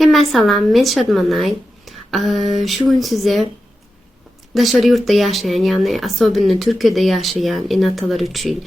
Hemen salam, men Şadmanay. Ee, Şu gün size dışarı yurtta yaşayan yani asobinli Türkiye'de yaşayan enatalar için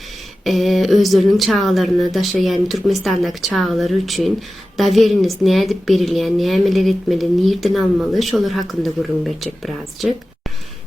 e, özlerinin çağlarını daşa yani Türkmenistan'daki çağları için da veriniz ne edip berilyen, ne emeler etmeli, nereden almalı, şolar hakkında gurun verecek birazcık.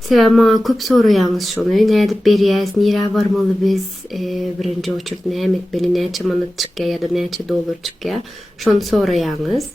Sebema köp soruyanız şunu, ne edip beriyaz, nira varmalı biz, e, birinci uçurt ne etmeli, ne çamanıt çıkya ya da ne dolar çıkya, şonu soruyanız.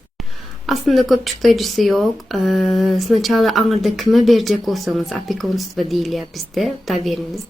Aslında köpçüktecisi yok. Ee, Sınıçalı Anır'da kime verecek olsanız apikonstva değil ya bizde da veriniz.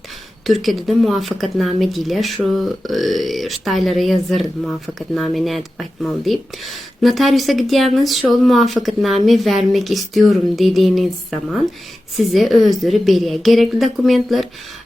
Türkiye'de de muvaffakatname değil ya şu e, ştaylara yazır muvaffakatname ne edip aytmalı deyip. Notariusa gidiyorsunuz şu muvaffakatname vermek istiyorum dediğiniz zaman size özleri beriye gerekli dokumentler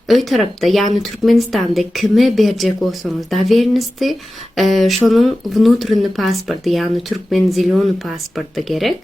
Öy tarafta yani Türkmenistan'da kime verecek olsanız da verinizdi. E, şunun внутренний pasportu yani Türkmen zilonu pasportu gerek.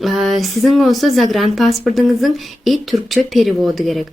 E, sizin olsa zagran pasportunuzun i Türkçe perivodu gerek.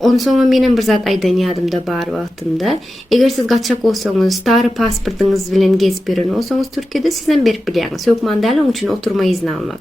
Ondan sonra menin bir zat aydan yadımda bar vaqtında. Eğer siz kaçak olsanız, starı pasportunuz bilen gezip beren olsanız Türkiye'de sizden berip bilýäňiz. Onun için oturma izni almak.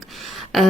E,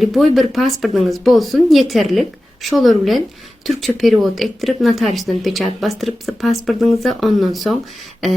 Liboy bir pasportunuz bolsun yeterlik. Şolar bilen Türkçe periyot ektirip notariusdan peçat bastırıp pasportunuzu ondan soň e,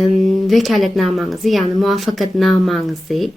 vekaletnamaňyzy yani muvaffakatnamaňyzy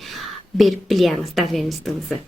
berip bilýäňiz daveniňizi.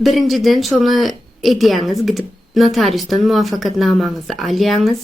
Birinciden şonu edýäňiz gidip notariusdan muvaffakatnamaňyzy alýaňyz.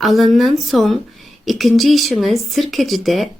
Alandan soň ikinci işiniz Sirkeci'de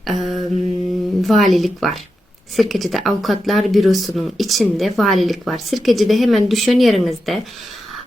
valilik var. Sirkeci'de avukatlar bürosunun içinde valilik var. Sirkeci'de hemen düşen yerinizde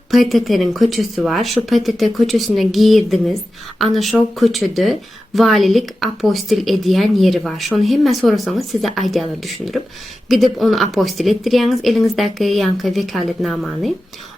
PTT'nin köçüsü var. Şu PTT köçüsüne girdiniz. Ana şu köçüde valilik apostil ediyen yeri var. Şunu hemen sorasanız size aydiyalar düşünürüp gidip onu apostil ettiriyeniz elinizdeki yankı vekaletnamanı.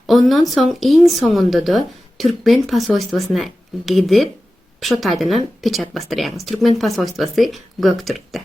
Ondan soň iň soňunda da Türkmen pasoystwasyna gidip şu taýdana peçat bastırýaňyz. Türkmen pasoystvasy Göktürk'te.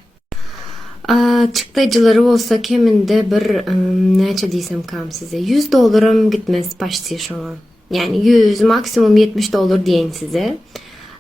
Olsa keminde bir ım, neçe diysem kam size 100 dolarım gitmez başti şoňa. Yani 100 maksimum 70 dolar diyen size.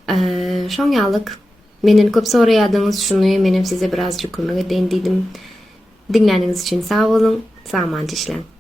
Ee, şoň ýalyk. Menen köp soraýadyňyz şunu menem size birazcık kömek edin diýdim. Dinläniňiz için sağ olun. Sağman işleň.